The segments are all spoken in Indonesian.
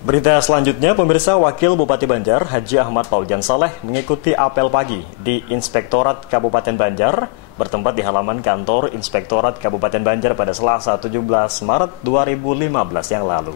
Berita selanjutnya, pemirsa Wakil Bupati Banjar Haji Ahmad Paujan Saleh mengikuti apel pagi di Inspektorat Kabupaten Banjar bertempat di halaman kantor Inspektorat Kabupaten Banjar pada Selasa 17 Maret 2015 yang lalu.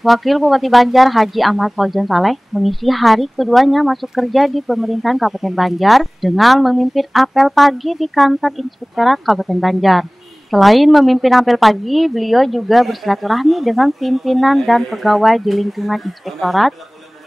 Wakil Bupati Banjar Haji Ahmad Paujan Saleh mengisi hari keduanya masuk kerja di pemerintahan Kabupaten Banjar dengan memimpin apel pagi di kantor Inspektorat Kabupaten Banjar. Selain memimpin apel pagi, beliau juga bersilaturahmi dengan pimpinan dan pegawai di lingkungan inspektorat.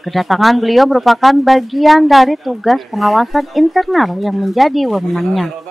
Kedatangan beliau merupakan bagian dari tugas pengawasan internal yang menjadi wewenangnya.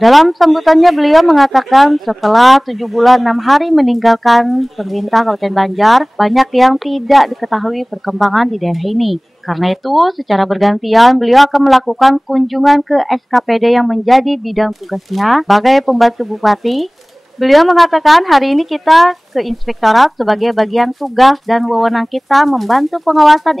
Dalam sambutannya beliau mengatakan setelah tujuh bulan enam hari meninggalkan pemerintah Kabupaten Banjar, banyak yang tidak diketahui perkembangan di daerah ini. Karena itu, secara bergantian beliau akan melakukan kunjungan ke SKPD yang menjadi bidang tugasnya sebagai pembantu bupati. Beliau mengatakan hari ini kita ke inspektorat sebagai bagian tugas dan wewenang kita membantu pengawasan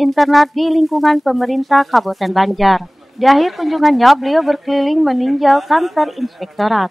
internet di lingkungan pemerintah Kabupaten Banjar. Di akhir kunjungannya, beliau berkeliling meninjau kantor inspektorat.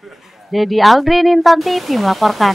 Dedi Aldrin Intan TV melaporkan.